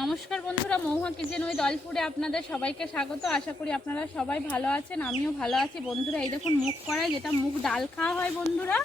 নমস্কার বন্ধুরা, মহুয়া কিচেন ওই দলপুরে আপনাদের সবাইকে স্বাগত। আশা করি আপনারা সবাই ভালো আছেন, আমিও ভালো আছি। বন্ধুরা, এই দেখুন মুখ কড়াই, যেটা মুখ ডাল খাওয়া হয় বন্ধুরা,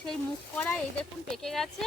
সেই মুখ কড়াই এই দেখুন পেকে গেছে।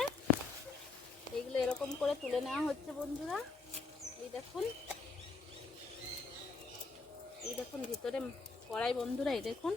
এইগুলো এরকম করে তুলে নেওয়া হচ্ছে বন্ধুরা। এই দেখুন এই দেখুন ভিতরে কড়াই বন্ধুরা, এই দেখুন,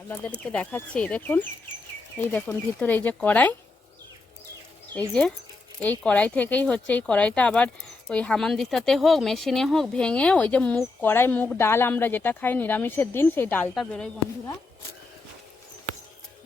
আপনাদেরকে দেখাচ্ছি, এই দেখুন এই দেখুন ভিতরে এই যে কড়াই, এই যে এই কড়াই থেকেই হচ্ছে, এই কড়াইটা আবার ওই হামানদিস্তাতে হোক, মেশিনে হোক, ভেঙে ওই যে মুখ কড়াই মুখ ডাল আমরা যেটা খাই নিরামিষের দিন, সেই ডালটা বেরোয় বন্ধুরা।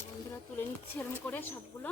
বন্ধুরা তুলে নিচ্ছে এরম করে সবগুলো।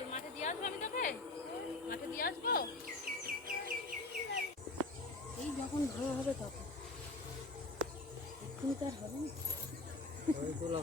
চল মাঠে দিয়ে আসব আমি তোকে? মাঠে দিয়ে আসব? এই যখন ভালো হবে তখন। এক্ষুনি তো আর হবে তোলা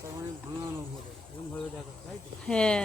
তার মানে তো হ্যাঁ।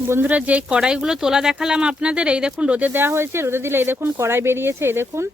বন্ধুরা যেই কড়াইগুলো তোলা দেখালাম আপনাদের এই দেখুন রোদে দেওয়া হয়েছে রোদে দিলে এই দেখুন কড়াই বেরিয়েছে এই দেখুন।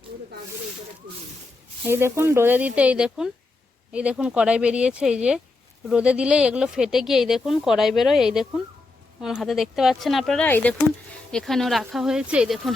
এই দেখুন রোদে দিতে এই দেখুন। এই দেখুন কড়াই বেরিয়েছে, এই যে রোদে দিলে এগুলো ফেটে গিয়ে এই দেখুন কড়াই বেরোয়, এই দেখুন। আমার হাতে দেখতে পাচ্ছেন আপনারা, এই দেখুন এখানেও রাখা হয়েছে, এই দেখুন।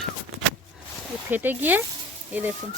ফেটে গিয়ে, এই দেখুন।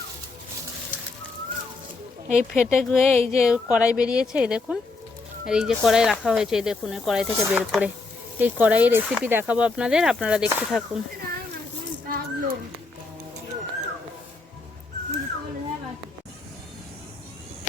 এই ফেটে গিয়ে এই যে কড়াই বেরিয়েছে, এই দেখুন। আর এই যে কড়াই রাখা হয়েছে, এই দেখুন, এই কড়াই থেকে বের করে। এই কড়াইয়ের রেসিপি দেখাবো আপনাদের, আপনারা দেখতে থাকুন।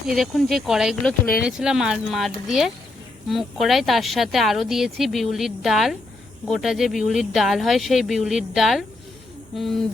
এই দেখুন যে কড়াইগুলো তুলে এনেছিলাম আর মাঠ দিয়ে। মুখ কড়াই, তার সাথে আরও দিয়েছি বিউলির ডাল। গোটা যে বিউলির ডাল হয় সেই বিউলির ডাল।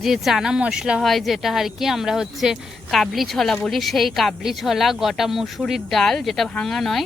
যে চানা মশলা হয় যেটা আর কি, আমরা হচ্ছে কাবলি ছলা বলি, সেই কাবলি ছলা, গোটা মুসুরির ডাল, যেটা ভাঙা নয়।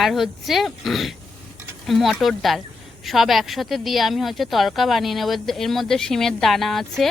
আর হচ্ছে মটর ডাল। সব একসাথে দিয়ে আমি হচ্ছে তরকা বানিয়ে নেব। এর মধ্যে শিমের দানা আছে,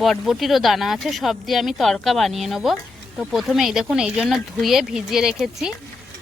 বটবটিরও দানা আছে, সব দিয়ে আমি তরকা বানিয়ে নেব। তো প্রথমে এই দেখুন, এই জন্য ধুয়ে ভিজিয়ে রেখেছি।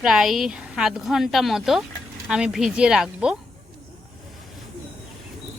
প্রায় আধ ঘণ্টা মতো আমি ভিজিয়ে রাখব।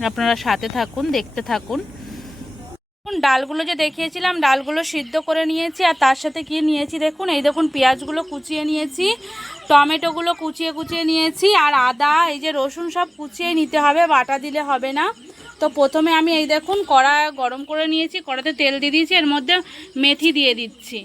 আপনারা সাথে থাকুন, দেখতে থাকুন। ডালগুলো যে দেখিয়েছিলাম, ডালগুলো সিদ্ধ করে নিয়েছি আর তার সাথে কি নিয়েছি দেখুন? এই দেখুন, পেঁয়াজগুলো কুচিয়ে নিয়েছি, টমেটোগুলো কুচিয়ে কুচিয়ে নিয়েছি আর আদা, এই যে রসুন সব কুচিয়ে নিতে হবে, বাটা দিলে হবে না। তো প্রথমে আমি এই দেখুন কড়া গরম করে নিয়েছি, কড়াতে তেল দিয়ে দিয়েছি, এর মধ্যে মেথি দিয়ে দিচ্ছি।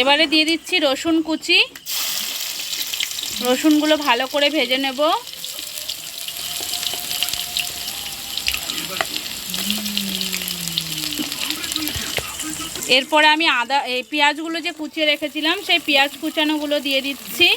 এবারে দিয়ে দিচ্ছি রসুন কুচি। রসুনগুলো ভালো করে ভেজে নেব। এরপরে আমি আদা, এই পেঁয়াজগুলো যে কুচিয়ে রেখেছিলাম, সেই পেঁয়াজ কুচানোগুলো দিয়ে দিচ্ছি।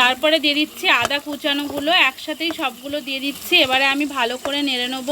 তারপরে দিয়ে দিচ্ছি আদা কুচানোগুলো, একসাথেই সবগুলো দিয়ে দিচ্ছি। এবারে আমি ভালো করে নেড়ে নেব।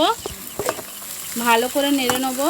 ভালো করে নেড়ে নেব।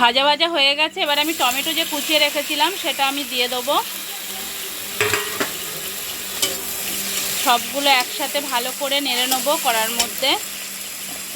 ভাজা ভাজা হয়ে গেছে। এবার আমি টমেটো যে কুচিয়ে রেখেছিলাম, সেটা আমি দিয়ে দেবো। সবগুলো একসাথে ভালো করে নেড়ে নেব কড়ার মধ্যে।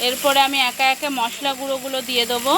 এরপরে আমি একা একে মশলা গুঁড়োগুলো দিয়ে দেবো।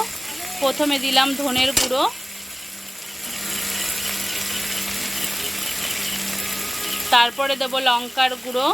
প্রথমে দিলাম ধনের গুঁড়ো। তারপরে দেবো লঙ্কার গুঁড়ো।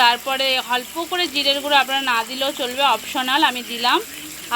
তারপরে অল্প করে জিরের গুঁড়ো, আপনারা না দিলেও চলবে, অপশনাল আমি দিলাম।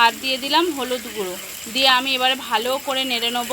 আর দিয়ে দিলাম হলুদ গুঁড়ো। দিয়ে আমি এবারে ভালো করে নেড়ে নেব।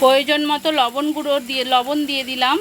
প্রয়োজন মতো লবণ গুঁড়ো দিয়ে, লবণ দিয়ে দিলাম।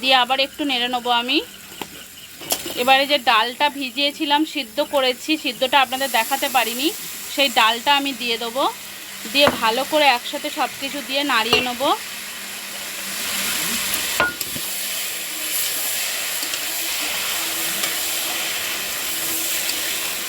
দিয়ে আবার একটু নেড়ে নেব আমি। এবারে যে ডালটা ভিজিয়েছিলাম, সিদ্ধ করেছি, সিদ্ধটা আপনাদের দেখাতে পারিনি। সেই ডালটা আমি দিয়ে দেবো। দিয়ে ভালো করে একসাথে সব কিছু দিয়ে নাড়িয়ে নেব।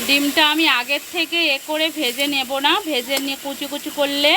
ডিমটা আমি আগের থেকে এ করে ভেজে নেব না। ভেজে নিয়ে কুচু কুচু করলে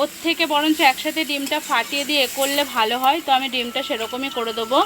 ওর থেকে বরঞ্চ একসাথে ডিমটা ফাটিয়ে দিয়ে এ করলে ভালো হয়। তো আমি ডিমটা সেরকমই করে দেবো।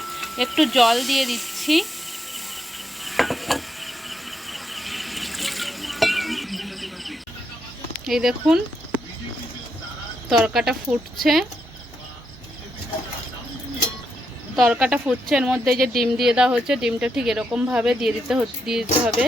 একটু জল দিয়ে দিচ্ছি। এই দেখুন, তরকাটা ফুটছে। তরকাটা ফুটছে, এর মধ্যে যে ডিম দিয়ে দেওয়া হচ্ছে, ডিমটা ঠিক এরকমভাবে দিয়ে দিতে দিয়ে দিতে হবে।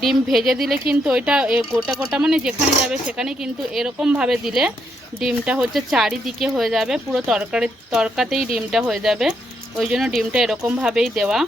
ডিম ভেজে দিলে কিন্তু ওইটা গোটা গোটা মানে যেখানে যাবে সেখানে কিন্তু এরকমভাবে দিলে ডিমটা হচ্ছে চারিদিকে হয়ে যাবে, পুরো তরকারি, তরকাতেই ডিমটা হয়ে যাবে। ওই জন্য ডিমটা এরকমভাবেই দেওয়া।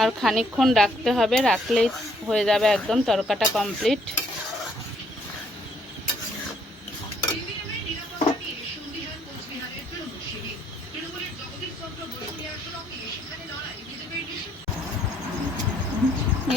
আর খানিকক্ষণ রাখতে হবে, রাখলেই হয়ে যাবে একদম তরকাটা কমপ্লিট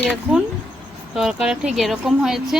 দেখুন তরকাটা ঠিক এরকম হয়েছে?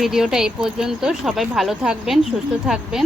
ভিডিওটা এই পর্যন্ত। সবাই ভালো থাকবেন সুস্থ থাকবেন।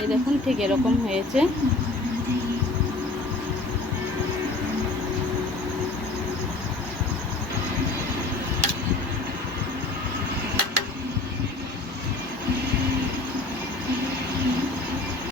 এই দেখুন ঠিক এরকম হয়েছে।